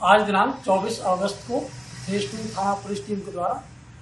आज दिनांक 24 अगस्त को फ़ेज़ थाना पुलिस टीम के द्वारा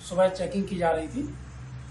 सुबह चेकिंग की जा रही थी।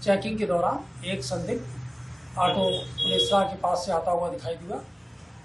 चेकिंग के दौरान एक संदिग्ध ऑटो पुलिसरा के पास से आता हुआ दिखाई दिया।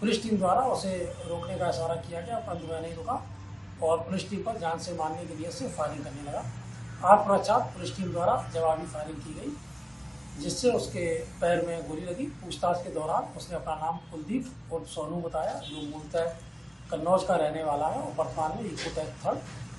पुलिस टीम द्वारा उसे रोकने का इशारा किया गया, परंतु वह नहीं रुका और पुलिस टीम पर जान से मारने के लिए से फायरिंग करने लगा। पश्चात पुलिस टीम द्वारा जवाबी फायरिंग की गई, जिससे उसके पैर में गोली लगी। पूछताछ के दौरान उसने अपना नाम कुलदीप और सोनू बताया, जो मूलतः कन्नौज का रहने वाला है और वर्तमान में इको टैक थर्ड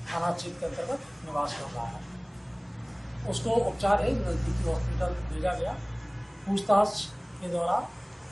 थाना क्षेत्र के अंतर्गत निवास कर रहा है। उसको उपचार हेतु नज़दीकी हॉस्पिटल भेजा गया। पूछताछ के दौरान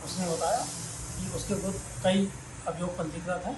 उसने बताया कि उसके विरुद्ध कई अभियोग पंजीकृत हैं।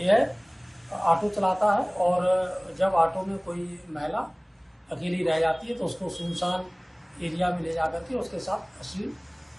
यह ऑटो चलाता है और जब ऑटो में कोई महिला अकेली रह जाती है तो उसको सुनसान एरिया में ले जाकर के उसके साथ अश्लील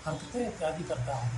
हरकतें इत्यादि करता है।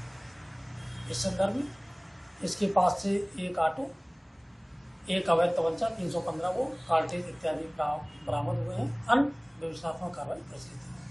इस संदर्भ में इसके पास से एक ऑटो, एक अवैध तवंचा, तीन सौ पंद्रह वो कार्टेज इत्यादि बरामद हुए हैं। अन्य व्यवस्थात्मक कार्रवाई प्रचलित है।